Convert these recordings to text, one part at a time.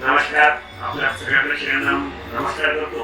नमस्कार. आपल्या सगळ्यांना प्रेक्षकांना नमस्कार करतो.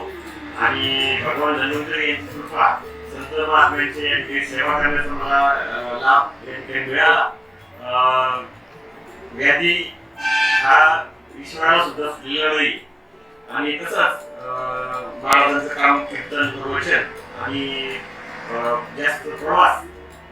आणि भगवान धन्वंतरी यांची कृपा संत महात्म्यांची यांची सेवा करण्याचा मला लाभ मिळाला. व्याधी हा ईश्वराला सुद्धा दिलेला नाही. आणि तसंच महाराजांचं काम कीर्तन प्रवचन आणि जास्त प्रवास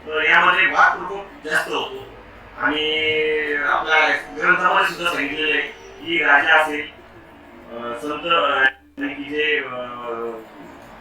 तर यामध्ये वाद खूप जास्त होतो. आणि आपल्या ग्रंथामध्ये सुद्धा सांगितलेलं आहे की राजा असेल. संत की जे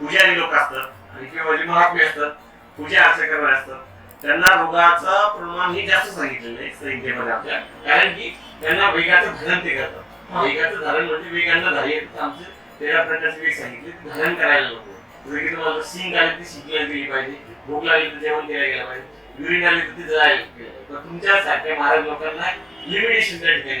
पुजारी लोक असतात. आणि किंवा जे महात्मे असतात. पूजा अर्चा करणारे असतात. त्यांना रोगाचं प्रमाण हे जास्त सांगितलेलं आहे संहितेमध्ये आपल्या. कारण की त्यांना वेगाचं धारण ते करतात. वेगाचं धारण म्हणजे वेगांना धारी आमचे तेरा प्रकारचे वेग सांगितले. धारण करायला नको. जसं की तुम्हाला सिंग आली ती शिकल्या गेली पाहिजे. भूक लागली तर जेवण केलं गेलं पाहिजे. युरिन आली तर जायला तर तुमच्यासारख्या महाराज लोकांना लिमिटेशन त्या ठिकाणी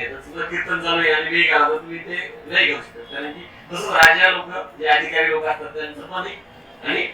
येतात. समजा कीर्तन चालू आहे आणि वेग आला तर तुम्ही ते नाही घेऊ शकत. कारण की तसंच राजा लोक जे अधिकारी लोक असतात त्यांचं मध्ये आणि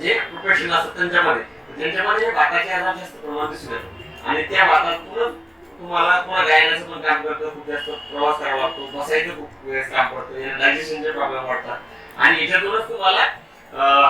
जे प्रोफेशनल असतात त्यांच्यामध्ये त्यांच्यामध्ये वाताचे आजार जास्त प्रमाणात दिसून येतात. आणि त्या वातातूनच तुम्हाला तुम्हाला गायनाचं पण काम करतं खूप जास्त प्रवास करावा लागतो बसायचं खूप वेळेस काम पडतं डायजेशनचे प्रॉब्लेम वाढतात. आणि याच्यातूनच तुम्हाला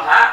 हा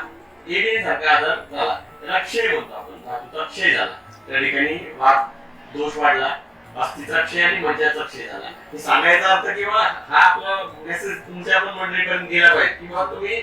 एडियन सारखा आजार झाला त्याला क्षय म्हणतो आपण. धातूचा क्षय झाला. त्या ठिकाणी वाद दोष वाढला. अस्थिचा क्षय आणि मज्जाचा क्षय झाला. हे सांगायचा अर्थ किंवा हा आपला मेसेज तुमच्या आपण मंडळीपर्यंत गेला पाहिजे. किंवा तुम्ही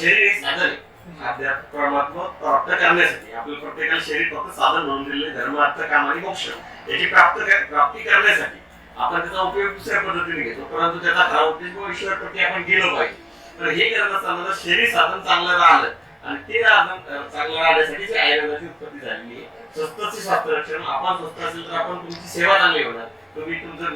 शरीर एक साधन आहे. अध्यात्म प्राप्त करण्यासाठी. आपलं प्रत्येकाला शरीर फक्त साधन म्हणून दिलेले धर्म अर्थ काम आणि मोक्ष. याची प्राप्त प्राप्ती करण्यासाठी. आपण त्याचा उपयोग दुसऱ्या पद्धतीने घेतो. परंतु त्याचा खरा उद्देश व ईश्वरप्रती आपण गेलो पाहिजे. तर हे करत असताना शरीर साधन चांगलं राहिलं. आणि ते साधन चांगलं राहण्यासाठी जी आयुर्वेदाची उत्पत्ती झालेली आहे. स्वस्तचे स्वास्थ्य रक्षण आपण स्वस्त असेल तर आपण तुमची सेवा चांगली होणार. तुम्ही तुमचं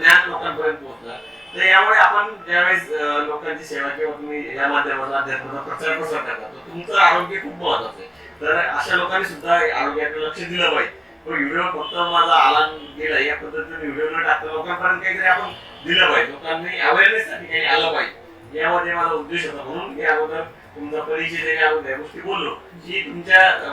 ज्ञान लोकांपर्यंत पोहोचणार. तर यामुळे आपण ज्यावेळेस लोकांची सेवा किंवा तुम्ही या माध्यमातून अध्यात्माचा प्रचार प्रसार करता तर तुमचं आरोग्य खूप महत्वाचं आहे. तर अशा लोकांनी सुद्धा आरोग्याकडे लक्ष दिलं पाहिजे. तो व्हिडिओ फक्त माझा आला गेला या पद्धतीने व्हिडिओ न टाकता लोकांपर्यंत काहीतरी आपण दिलं पाहिजे. लोकांनी अवेअरनेस काही आलं पाहिजे. यामध्ये माझा उद्देश होता म्हणून मी अगोदर तुमचा परिचय देणे अगोदर या गोष्टी बोललो की तुमच्या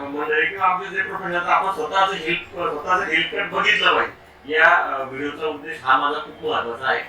मंडळी किंवा आमचे जे प्रोफेशनल आपण स्वतःचं हेल्प स्वतःचं हेल्प कार्ड बघितलं पाहिजे. या व्हिडिओचा उद्देश हा माझा खूप महत्त्वाचा आहे.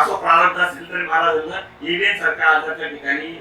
असं प्रारंभ असेल तरी महाराजांना इव्हेंट सारख्या आजारच्या ठिकाणी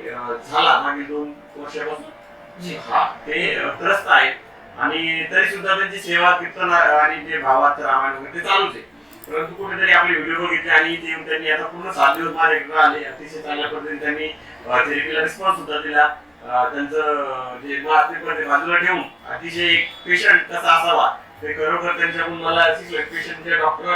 झाला मागील दोन वर्षापासून. हा ते त्रस्त आहेत. आणि तरी सुद्धा त्यांची सेवा कीर्तन आणि जे भावार्थ रामायण वगैरे ते चालूच आहे. परंतु कुठेतरी आपले व्हिडिओ बघितले आणि ते त्यांनी आता पूर्ण सात दिवस माझ्याकडे आले अतिशय चांगल्या पद्धतीने त्यांनी थेरपीला रिस्पॉन्स सुद्धा दिला. त्यांचं जे मातृपण पण बाजूला ठेवून अतिशय एक पेशंट कसा असावा ते खरोखर त्यांच्याकडून मला शिकलं. पेशंटचे म्हणजे डॉक्टर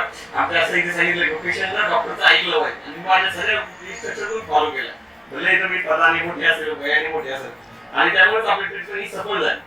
आमच्या असं इथे सांगितलं की पेशंटला डॉक्टरचं ऐकलं पाहिजे. आणि माझ्या सगळ्या इन्स्ट्रक्शन फॉलो केला भले इथं मी पदाने मोठे असेल वयाने मोठे असेल. आणि त्यामुळेच आपली ट्रीटमेंट ही सफल झाली.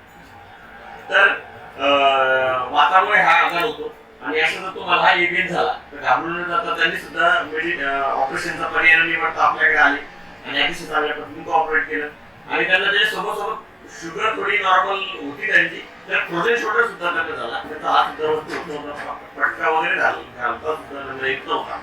तर वातामुळे हा आजार होतो. आणि असं जर तुम्हाला हा इव्हेंट झाला तर घाबरून न जाता त्यांनी सुद्धा मेडि ऑपरेशनचा पर्याय न निवडता आपल्याकडे आले. आणि अतिशय चांगल्या पद्धतीने ऑपरेट केलं. आणि त्यांना त्याच्या सोबत सोबत शुगर थोडी नॉर्मल होती त्यांची तर फ्रोझन शोल्डर सुद्धा त्यांना झाला. त्याचा हात सुद्धा वरती पटका वगैरे झाला. घालता सुद्धा त्यांना येत नव्हता.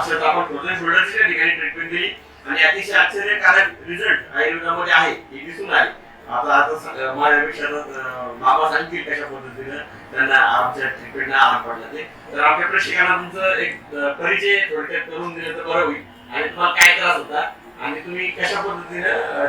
असं तर आपण फ्रोझन शोल्डरची ठिकाणी ट्रीटमेंट दिली आणि अतिशय आश्चर्यकारक रिझल्ट आयुर्वेदामध्ये आहे. हे दिसून आले. आता आता स- माझ्यापेक्षा तर, सांगतील कशा पद्धतीनं त्यांना आमच्या ट्रीटमेंटला आराम पडला ते. तर आपल्या प्रेक्षकांना तुमचं एक परिचय थोडक्यात करून दिलं तर बरं होईल. आणि तुम्हाला काय त्रास होता आणि तुम्ही कशा पद्धतीनं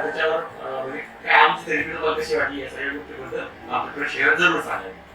त्याच्यावर म्हणजे काय आमची थेरपी तुम्हाला कशी वाटली या सगळ्या गोष्टीबद्दल आपल्या प्रेक्षकांना जरूर सांगायचं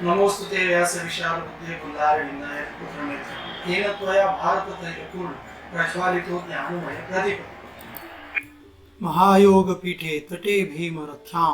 नमोस्तुते व्यास विशाल बुद्धे कुंदारविंदाय पुत्रमित्र येन त्वया भारत तैलपूर्ण प्रज्वालितो ज्ञानमय प्रदीप. महायोगपीठे तटे भीमरथ्यां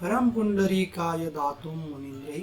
परं पुण्डरीकाय दातुं मुनीन्द्रै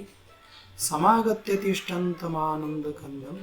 समागत्य तिष्ठन्तमानन्दकन्दं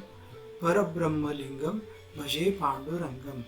परब्रह्मलिंगम भजे पांडुरंगम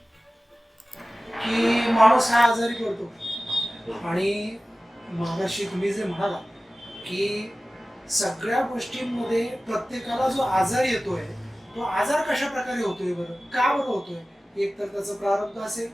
की माणूस हा आजारी पडतो. आणि मागाशी तुम्ही जे म्हणाला की सगळ्या गोष्टींमध्ये प्रत्येकाला जो आजार येतोय तो आजार कशा प्रकारे होतोय बरं? का बरं होतोय? एक तर त्याचं प्रारब्ध असेल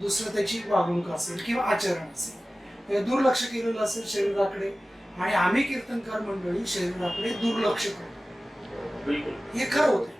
दुसरं त्याची वागणूक असेल किंवा आचरण असेल. दुर्लक्ष केलेलं असेल शरीराकडे आणि आम्ही कीर्तनकार मंडळी शरीराकडे दुर्लक्ष करतो हे खरं होते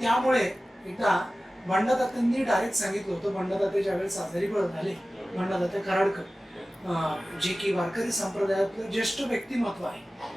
त्यामुळे एकदा बंडदात्यांनी डायरेक्ट सांगितलं होतं. बंडदाते ज्यावेळेस आजारी पडत झाले बंडदाते कराडकर जे की वारकरी संप्रदायातलं ज्येष्ठ व्यक्तिमत्व आहे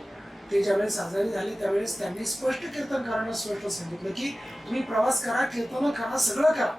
ते ज्यावेळेस आजारी झाले त्यावेळेस त्यांनी स्पष्ट कीर्तनकारांना स्पष्ट सांगितलं की तुम्ही प्रवास करा कीर्तन करा सगळं करा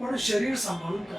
पण शरीर सांभाळून करा.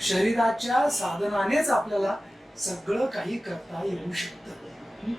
शरीराच्या साधनानेच आपल्याला सगळं काही करता येऊ शकतं.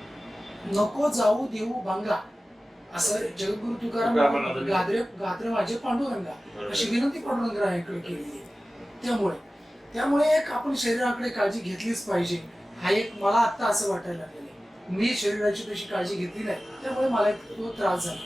नको जाऊ देऊ बांगा असं जगद्गुरु तुकाराम गाद्रे गाद्रे माझे पांडुरंगा. अशी विनंती पांडुरंगरायाकडे केलेली आहे. त्यामुळे त्यामुळे एक आपण शरीराकडे काळजी घेतलीच पाहिजे. हा एक मला आता असं वाटायला लागलेलं आहे. मी शरीराची तशी काळजी घेतली नाही. त्यामुळे मला एक तो त्रास झाला.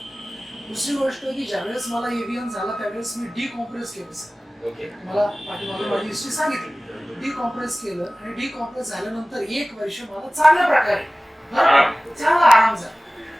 दुसरी गोष्ट की ज्यावेळेस मला एव्हियन झाला त्यावेळेस मी डिकॉम्प्रेस केलं सर ओके. मला पाठीमागे माझी हिस्ट्री सांगितली. डिकॉम्प्रेस केलं आणि डिकॉम्प्रेस झाल्यानंतर एक वर्ष मला चांगल्या प्रकारे चांगला आराम झाला.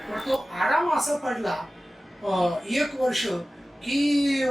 पण तो आराम असा पडला एक वर्ष की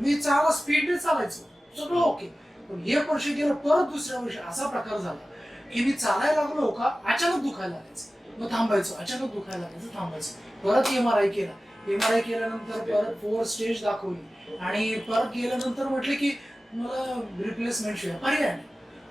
मी चांगला स्पीडने चालायचो. सगळं ओके पण एक वर्ष गेलं परत दुसऱ्या वर्षी असा प्रकार झाला की मी चालायला लागलो का अचानक दुखायला लागायचं. मग थांबायचो अचानक दुखायला लागायचं थांबायचं. परत एम आर आय केला. एम आर आय केल्यानंतर परत फोर स्टेज दाखवली. आणि परत गेल्यानंतर म्हटले की मला रिप्लेसमेंट शिवाय पर्याय नाही.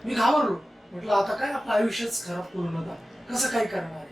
मी घाबरलो. म्हटलं आता काय आपलं आयुष्यच खराब पूर्णता कसं काय करणार आहे?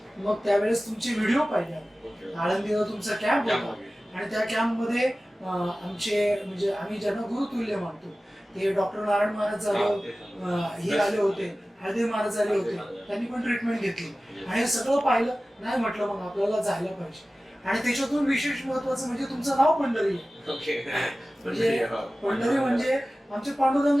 मग त्यावेळेस तुमचे व्हिडिओ पाहिले आम्ही. आळंदीला तुमचा कॅम्प होता. आणि त्या कॅम्पमध्ये अं, आमचे म्हणजे आम्ही ज्यांना गुरुतुल्य मानतो ते डॉक्टर नारायण महाराज अं, हे आले होते. हळदे महाराज आले होते. त्यांनी पण ट्रीटमेंट घेतली. आणि हे सगळं पाहिलं. नाही म्हटलं मग आपल्याला जायला पाहिजे. आणि त्याच्यातून विशेष महत्वाचं म्हणजे तुमचं नाव पंढरी. म्हणजे पंढरी म्हणजे आमचे पांडुरंग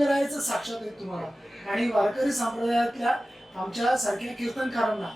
रायाचं साक्षात आहे तुम्हाला. आणि वारकरी संप्रदायातल्या आमच्या सारख्या कीर्तनकारांना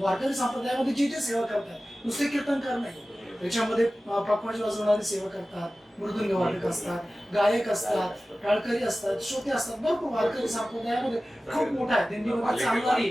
वारकरी संप्रदायामध्ये जे जे सेवा करतात नुसते कीर्तनकार नाही. त्याच्यामध्ये अं, पखवाज वाजवणारे सेवा करतात मृदुंग वादक असतात गायक असतात टाळकरी असतात श्रोते असतात भरपूर वारकरी संप्रदायामध्ये खूप मोठा आहे. दिंडीमध्ये चालणारी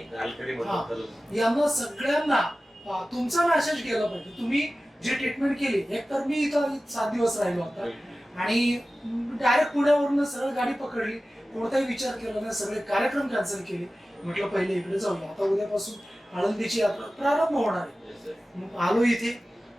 यांना सगळ्यांना तुमचा मेसेज गेला पाहिजे. तुम्ही जी ट्रीटमेंट केली एक तर मी इथं सात दिवस राहिलो आता. आणि डायरेक्ट पुण्यावरून सरळ गाडी पकडली कोणताही विचार केला नाही सगळे कार्यक्रम कॅन्सल केले. म्हटलं पहिले इकडे जाऊया. आता उद्यापासून आळंदीची यात्रा प्रारंभ होणार आहे. मग आलो इथे.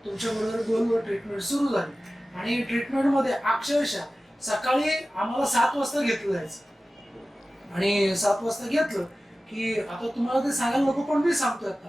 तुमच्या बरोबर गोलवर ट्रीटमेंट सुरू झाली. आणि ट्रीटमेंटमध्ये अक्षरशः सकाळी आम्हाला सात वाजता घेतलं जायचं. आणि सात वाजता घेतलं की आता तुम्हाला ते सांगायला नको पण मी सांगतोय आता.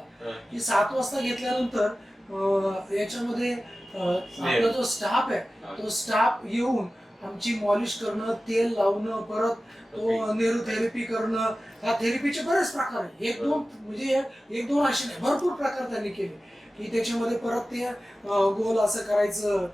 की सात वाजता घेतल्यानंतर याच्यामध्ये आपला जो स्टाफ आहे तो स्टाफ येऊन आमची मॉलिश करणं तेल लावणं परत तो नेहरू थेरपी करणं ह्या थेरपीचे बरेच प्रकार आहे एक दोन म्हणजे एक दोन असे नाही भरपूर प्रकार त्यांनी केले. की त्याच्यामध्ये परत ते गोल असं करायचं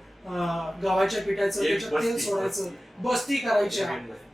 गव्हाच्या पिठाचं त्याच्यात तेल सोडायचं बस्ती. करायच्या.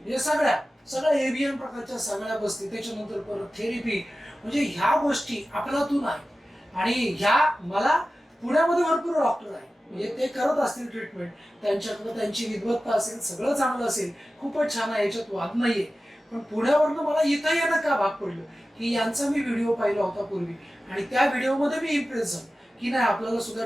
हे सगळ्या. सगळ्या एरियन प्रकारच्या सगळ्या बसती त्याच्यानंतर परत थेरपी म्हणजे ह्या गोष्टी आपल्यातून आहे आणि ह्या मला पुण्यामध्ये भरपूर डॉक्टर आहे म्हणजे ते करत असतील ट्रीटमेंट त्यांच्याकडं त्यांची विद्वत्ता असेल सगळं चांगलं असेल खूपच छान आहे याच्यात वाद नाहीये. पण पुण्यावरनं मला इथं येणं का भाग पडलं? की यांचा मी व्हिडिओ पाहिला होता पूर्वी. आणि त्या व्हिडिओमध्ये मी इम्प्रेस झालो की नाही आपल्याला सुद्धा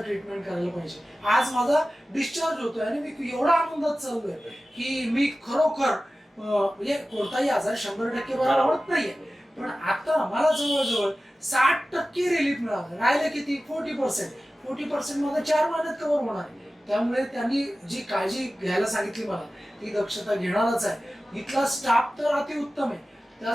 ट्रीटमेंट करायला पाहिजे. आज माझा डिस्चार्ज होतोय आणि मी एवढा आनंदात चाललोय की मी खरोखर म्हणजे कोणताही आजार शंभर टक्के बरा आवडत नाहीये. पण आता मला जवळजवळ साठ टक्के रिलीफ मिळालं. राहिलं किती? फोर्टी पर्सेंट फोर्टी पर्सेंट माझं चार महिन्यात कव्हर होणार आहे. त्यामुळे त्यांनी जी काळजी घ्यायला सांगितली मला ती दक्षता घेणारच आहे. इथला स्टाफ तर अतिउत्तम आहे. त्या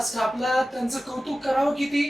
स्टाफला त्यांचं कौतुक करावं किती?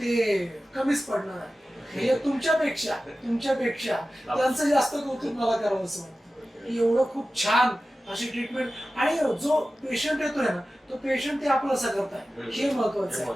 ते कमीच पडणार आहे. हे तुमच्यापेक्षा तुमच्यापेक्षा त्यांचं जास्त कौतुक मला करावं असं वाटतं. एवढं खूप छान अशी ट्रीटमेंट आणि जो पेशंट येतोय ना तो पेशंट ते आपलं असं करताय. हे महत्वाचं आहे.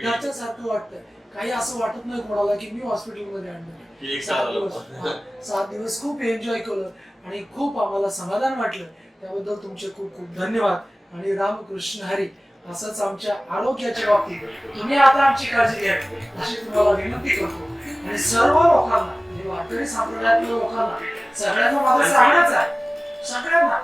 घरच्या सारखं वाटतंय. काही असं वाटत नाही कोणाला की मी हॉस्पिटलमध्ये आणलं सात दिवस सात दिवस खूप एन्जॉय केलं आणि खूप आम्हाला समाधान वाटलं. त्याबद्दल तुमचे खूप खूप धन्यवाद. आणि रामकृष्ण हरी असंच आमच्या आरोग्याच्या बाबतीत तुम्ही आता आमची काळजी घ्या. अशी तुम्हाला विनंती करतो. आणि सर्व लोकांना म्हणजे संप्रदायातल्या लोकांना सगळ्यांना माझा सांगणंच आहे. सगळ्यांना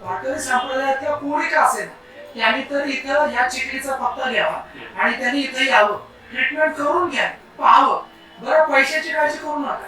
वारकरी संप्रदायातल्या कोणी का असेल? त्यांनी तर इथं ह्या चिखलीचा पत्ता घ्यावा. आणि त्यांनी इथं यावं. ट्रीटमेंट करून घ्या. पाहावं. बरं पैशाची काळजी करू नका.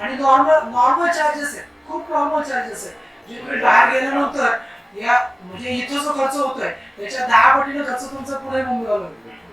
आणि नॉर्मल नॉर्मल चार्जेस आहेत. खूप नॉर्मल चार्जेस आहेत. जे तुम्ही बाहेर गेल्यानंतर या म्हणजे इथं जो खर्च होतोय त्याच्या दहा पटीने खर्च तुमचा पुढे मुंबईला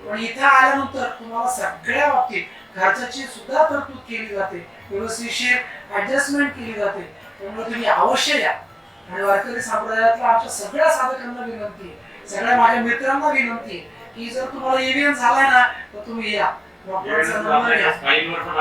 पण इथं आल्यानंतर तुम्हाला सगळ्या बाबतीत खर्चाची सुद्धा तरतूद केली जाते. व्यवस्थितशीर ऍडजस्टमेंट केली जाते. त्यामुळे तुम्ही अवश्य या. आणि वारकरी संप्रदायातल्या आमच्या सगळ्या साधकांना विनंती आहे. सगळ्या माझ्या मित्रांना विनंती आहे की जर तुम्हाला एव्हियन झालाय ना तर तुम्ही या. डॉक्टरांचा आपल्या नंबर घ्या. स्पाईनवर पण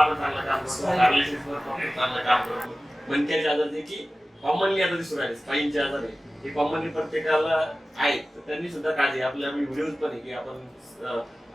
मणक्याचे आजार की कॉमनली आता दिसून राहिले स्पाईनचे आजार आहे हे कॉमनली प्रत्येकाला आहेत तर त्यांनी सुद्धा काळजी आपल्या व्हिडिओज पण आहे की आपण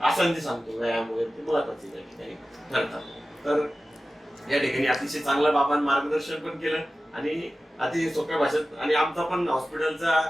आसन जे सांगतो. व्यायाम वगैरे ते महत्त्वाचे त्या ठिकाणी ठरतात. तर या ठिकाणी अतिशय चांगलं बाबांनी मार्गदर्शन पण केलं आणि अतिशय सोप्या भाषेत आणि आमचा पण हॉस्पिटलचा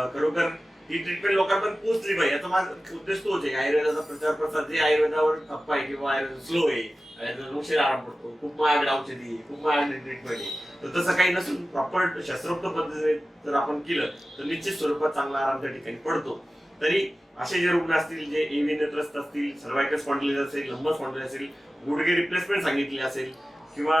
खरोखर ही ट्रीटमेंट लोकांपर्यंत पोहोचली पाहिजे. याचा माझा उद्देश तोच आहे. आयुर्वेदाचा प्रचार प्रसार. जे आयुर्वेदावर ठप्पा आहे किंवा आयुर्वेद स्लो आहे उशीर आराम पडतो खूप औषधी खूप ट्रीटमेंट आहे. तर तसं काही नसून प्रॉपर शास्त्रोक्त पद्धतीने जर आपण केलं तर निश्चित स्वरूपात चांगला आराम त्या ठिकाणी पडतो. तरी असे जे रुग्ण असतील जे एव्हीने त्रस्त असतील सर्वायकल स्पॉन्डिलिस असेल लंबर स्पॉन्डिलिस असेल गुडघे रिप्लेसमेंट सांगितली असेल किंवा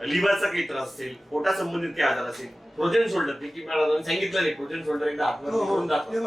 लिव्हरचा काही त्रास असेल पोटा संबंधित काही आजार असेल प्रोजेन शोल्डर ते की मला सांगितलं नाही प्रोजेन शोल्डर एकदा हातवर हो हे.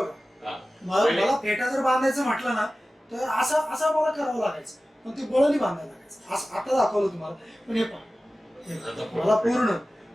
मला फेटा जर बांधायचं म्हटलं ना तर असं असं मला करावं लागायचं. पण ते बळणी बांधायला लागायचं. असं आता दाखवलं तुम्हाला. पण हे. आता मला पूर्ण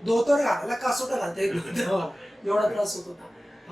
धोतर घालायला कासोटा घालता. एवढा त्रास होत होता.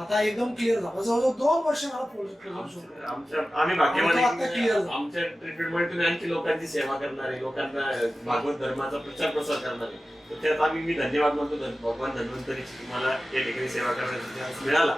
आता एकदम क्लिअर झाला. जवळजवळ दोन वर्ष मला आम्ही भाग्यवान आता clear झालं. आमच्या ट्रीटमेंटमुळे तुम्ही आणखी लोकांची सेवा करणारे लोकांना भागवत धर्माचा प्रचार प्रसार करणारे. तर त्यात आम्ही मी धन्यवाद मानतो धन- भगवान धन्वंतरीची तुम्हाला या ठिकाणी सेवा करण्याचा चान्स मिळाला.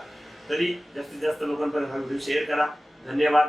तरी जास्तीत जास्त लोकांपर्यंत हा व्हिडिओ शेअर करा. धन्यवाद.